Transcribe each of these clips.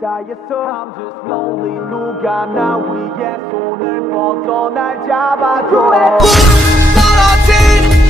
쌓였어 I'm just lonely 누가 나 위해 손을 뻗어 날 잡아줘 떨어진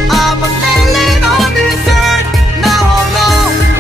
I'm an alien on this earth 나 홀로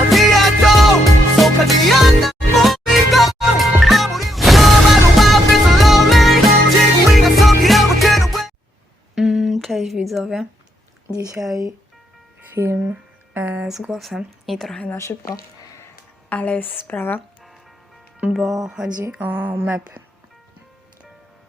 어디에도 속하지 않는 몸이고 아무리 너만도 I feel so lonely 지구 위가 섞이려고 드는 왜 Mm, Cześć widzowie. Dzisiaj film e, z głosem i trochę na szybko, ale jest sprawa, bo chodzi o mep.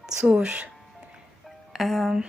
Cóż, em,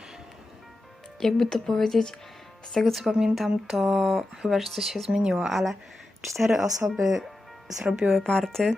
jakby to powiedzieć, z tego co pamiętam, to chyba, że coś się zmieniło, ale cztery osoby zrobiły party,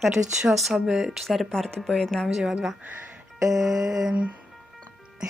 znaczy trzy osoby, cztery party, bo jedna wzięła dwa.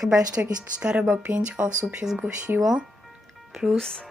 Chyba jeszcze jakieś 4 albo 5 osób się zgłosiło, plus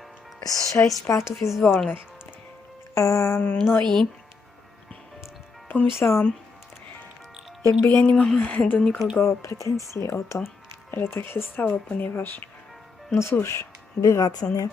6 patów jest wolnych. No i pomyślałam, jakby ja nie mam do nikogo pretensji o to, że tak się stało, ponieważ no cóż, bywa, co nie?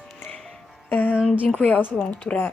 Em, dziękuję osobom, które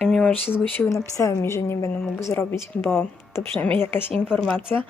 mimo, że się zgłosiły, napisały mi, że nie będę mógł zrobić, bo to przynajmniej jakaś informacja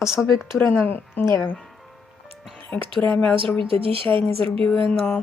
osoby, które nam, nie wiem, które miały zrobić do dzisiaj, nie zrobiły, no,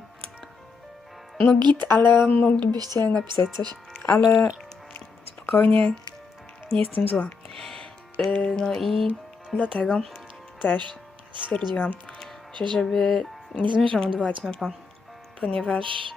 no git, ale moglibyście napisać coś, ale spokojnie, nie jestem zła. Yy, no i dlatego też stwierdziłam, że żeby nie zamierzam odwołać mapa, ponieważ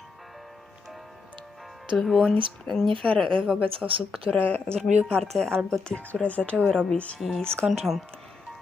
to by było nies- nie fair wobec osób, które zrobiły party, albo tych, które zaczęły robić i skończą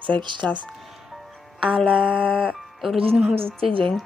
za jakiś czas. Ale urodziny mam za tydzień,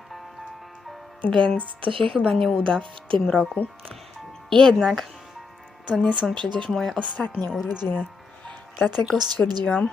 więc to się chyba nie uda w tym roku. Jednak to nie są przecież moje ostatnie urodziny. Dlatego stwierdziłam,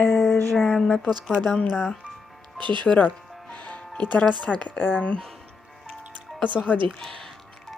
y, że me podkładam na przyszły rok. I teraz tak, o co chodzi?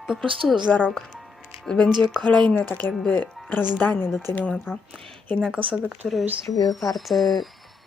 Po prostu za rok będzie kolejne tak jakby rozdanie do tego mapa. Jednak osoby, które już zrobiły party,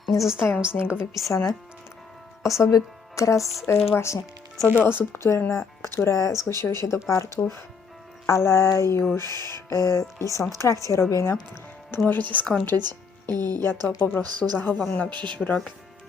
nie zostają z niego wypisane. Osoby teraz y, właśnie, co do osób, które, na, które zgłosiły się do partów, ale już y, i są w trakcie robienia, to możecie skończyć i ja to po prostu zachowam na przyszły rok.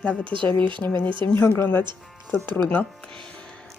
Nawet jeżeli już nie będziecie mnie oglądać, to trudno.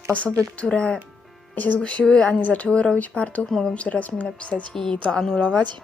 Osoby, które się zgłosiły, a nie zaczęły robić partów, mogą teraz mi napisać i to anulować.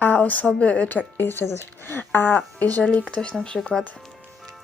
A osoby. Czek, jeszcze coś. A jeżeli ktoś na przykład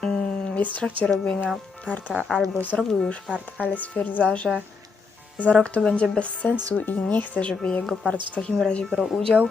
mm, jest w trakcie robienia parta albo zrobił już part, ale stwierdza, że za rok to będzie bez sensu i nie chce, żeby jego part w takim razie brał udział,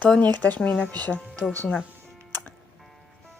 to niech też mi napisze, to usunę.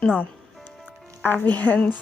No. A więc.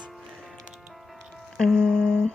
Mm,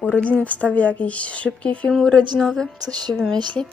urodziny wstawię jakiś szybki film urodzinowy, coś się wymyśli.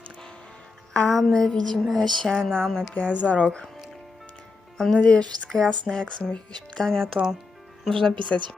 A my widzimy się na mapie za rok. Mam nadzieję, że wszystko jasne. Jak są jakieś pytania, to można pisać.